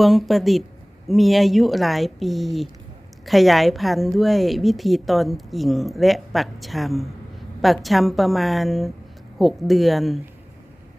วงประดิษฐ์มีอายุหลายปี ขยายพันธุ์ด้วยวิธีตอนกิ่งและปักชำปักชำประมาณ 6 เดือน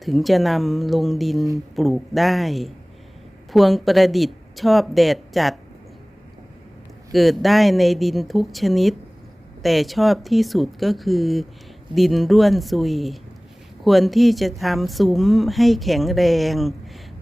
ถึงจะนำลงดินปลูกได้ พวงประดิษฐ์ชอบแดดจัด เกิดได้ในดินทุกชนิด แต่ชอบที่สุดก็คือ ดินร่วนซุย ควรที่จะทำซุ้มให้แข็งแรง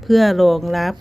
เพื่อรองรับ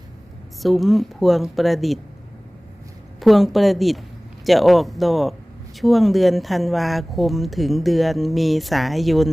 ซุ้มพวงประดิษฐ์ พวงประดิษฐ์จะออกดอกช่วงเดือนธันวาคมถึงเดือนเมษายน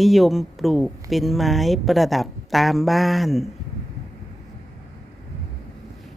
นิยมปลูกเป็นไม้ประดับตามบ้าน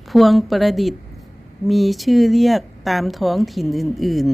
พวงประดิษฐ์มีชื่อเรียกตามท้องถิ่นอื่น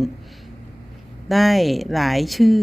ๆ ได้หลายชื่อ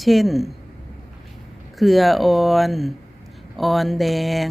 เช่น เครือออน ออนแดง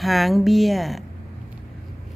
ค้างเบี้ย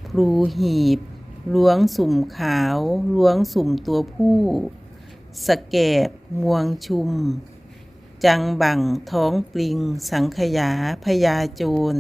พลูหีบ ล้วงสุ่มขาว ล้วงสุ่มตัวผู้ สแกบมวงชุม จังบังท้องปลิง สังขยาพยาโจร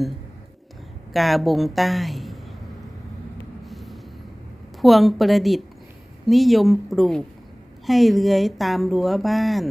กาบงใต้ พวงประดิษฐ์ นิยมปลูกให้เลื้อยตามรั้วบ้าน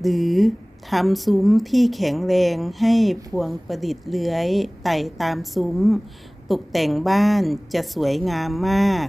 หรือ ทำซุ้มที่แข็งแรงให้พวงประดิษฐ์เลื้อยไต่ตามซุ้ม ตกแต่งบ้านจะสวยงามมาก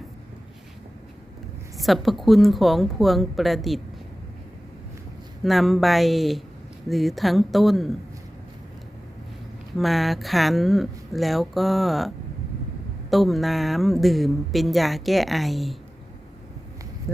สรรพคุณของพวงประดิษฐ์นำใบหรือทั้งต้น มาคั้นแล้วก็ต้มน้ำดื่มเป็นยาแก้ไอ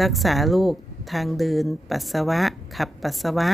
รักษาโรคทางเดินปัสสาวะขับปัสสาวะ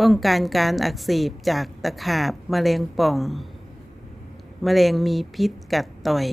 ป้องกันการอักเสบจากตะขาบแมลงป่องแมลงมีพิษกัดต่อย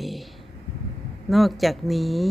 นอกจากนี้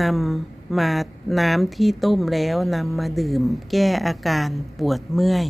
นำมาน้ำที่ต้มแล้วนำมาดื่มแก้อาการปวดเมื่อย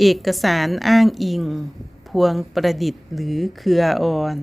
เอกสารอ้างอิง พวงประดิษฐ์หรือเครือออน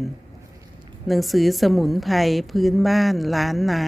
หนังสือสมุนไพรพื้นบ้านล้านนา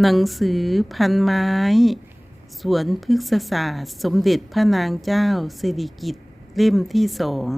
หนังสือพันไม้ สวนพฤกษศาสตร์ สมเด็จพระนางเจ้าสิริกิติ์เล่มที่สอง